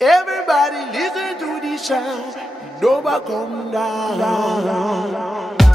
Everybody listen to the sound. Nobody come down.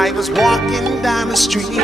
I was walking down the street,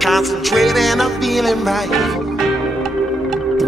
concentrating on feeling right,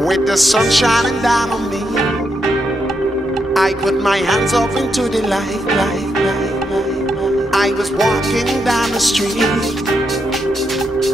with the sun shining down on me. I put my hands up into the light, light, light, light. I was walking down the street,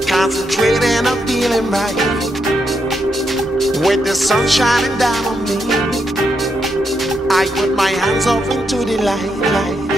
concentrating on feeling right, with the sun shining down on me. I put my hands up into the light, light,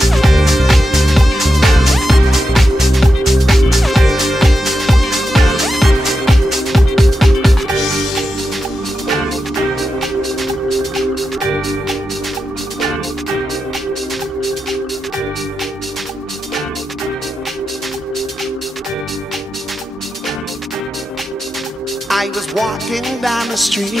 I was walking down the street,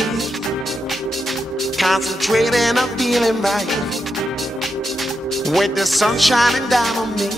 concentrating on feeling right, with the sun shining down on me.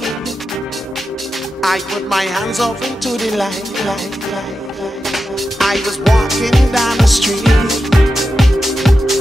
I put my hands up into the light, light, light, light. I was walking down the street,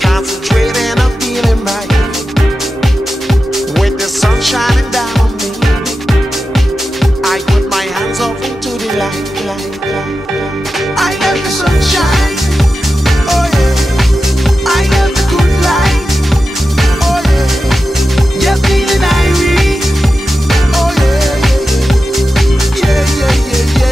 concentrating on feeling right, with the sun shining down on me. I put my hands up into the light, light, light,